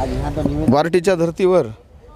बार्टीच्या धर्तीवर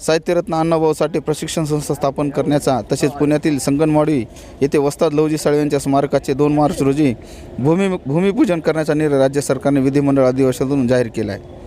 साहित्यरत्न अण्णाभाऊ साठे प्रशिक्षण संस्था स्थापन करण्याचा तसेच पुण्यातील संगनवाडी येथे वस्ताद लवजी साळवे यांच्या स्मारकाचे दोन मार्च रोजी भूमी भूमिपूजन करण्याचा निर्णय राज्य सरकारने विधिमंडळ अधिवेशनातून जाहीर केला आहे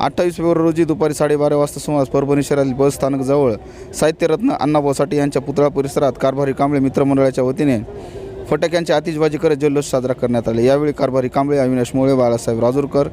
अठ्ठावीस फेब्रुवारी रोजी दुपारी साडेबारा वाजता सुमारास परभणी शहरातील बस स्थानकजवळ साहित्यरत्न अण्णाभाऊ साठे यांच्या पुतळा परिसरात कारभारी कांबळे मित्रमंडळाच्या वतीने फटाक्यांची आतिषबाजी करत जल्लोष साजरा करण्यात आले. यावेळी कारभारी कांबळे अविनाश मोळे बाळासाहेब राजूरकर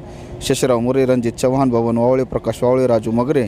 शशराव मोरे रणजित चव्हाण भवन वावळे प्रकाश वावळे राजू मगरे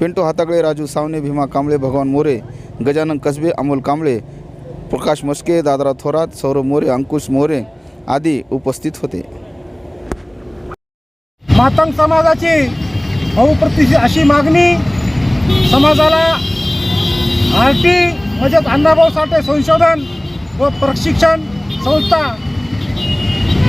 पिंटू हातागळे राजू सावने भीमा कांबळे भगवान मोरे गजानन कसबे अमोल कांबळे प्रकाश मस्के दादरा थोरात सौरभ मोरे अंकुश मोरे आदी उपस्थित होते. मातंग समाजाची बहुप्रतिष्ठित अशी मागणी समाजाला आर टी म्हणजेच अण्णाभाऊ साठे संशोधन व प्रशिक्षण संस्था.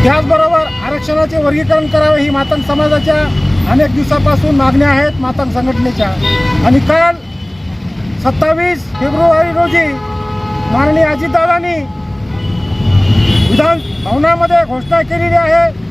त्याचबरोबर आरक्षणाचे वर्गीकरण करावे ही मातंग समाजाच्या अनेक दिवसापासून मागण्या आहेत मातंग संघटनेच्या. आणि काल सत्तावीस फेब्रुवारी रोजी माननीय अजितदादांनी विधान भवनामध्ये घोषणा केलेली आहे.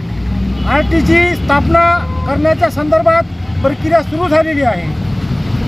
आर टीची स्थापना करण्याच्या संदर्भात प्रक्रिया सुरू झालेली आहे.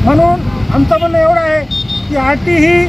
म्हणून आमचं म्हणणं एवढं आहे की आर टी ही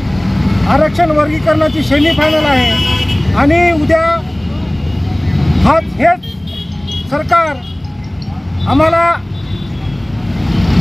आरक्षण वर्गीकरणाची सेमीफायनल आहे. आणि उद्या हाच हेच सरकार आम्हाला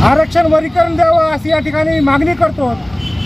आरक्षण वर्गीकरण द्यावं अशी या ठिकाणी मागणी करतो.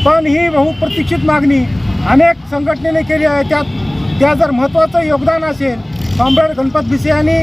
पण ही बहुप्रतीक्षित मागणी अनेक संघटनेने केली आहे. त्यात त्या जर महत्त्वाचं योगदान असेल कॉम्रेड गणपत भिसे यांनी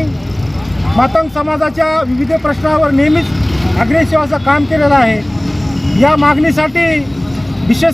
मातंग समाजाच्या विविध प्रश्नावर नेहमीच अग्रेसिव्ह असं काम केलेलं आहे. या मागणीसाठी भिसे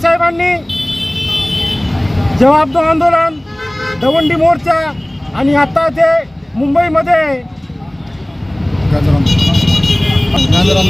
साहेबांनी आंदोलन दवंडी मोर्चा आणि आता ते मुंबईमध्ये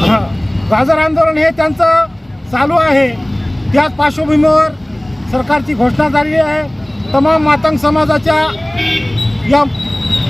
हां गाजर आंदोलन हे त्यांचं चालू आहे. त्याच पार्श्वभूमीवर सरकारची घोषणा झालेली आहे. तमाम मातंग समाजाच्या या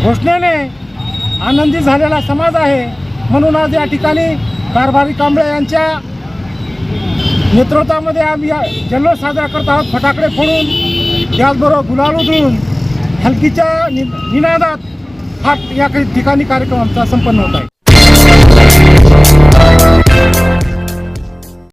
घोषणेने आनंदी झालेला समाज आहे. म्हणून आज या ठिकाणी कारभारी कांबळे यांच्या नेतृत्वामध्ये आम्ही या जल्लोष साजरा करत आहोत. फटाकडे फोडून त्याचबरोबर गुलाल उधळून हलकीच्या नि निनादात हा या ठिकाणी कार्यक्रम आमचा संपन्न होत आहे.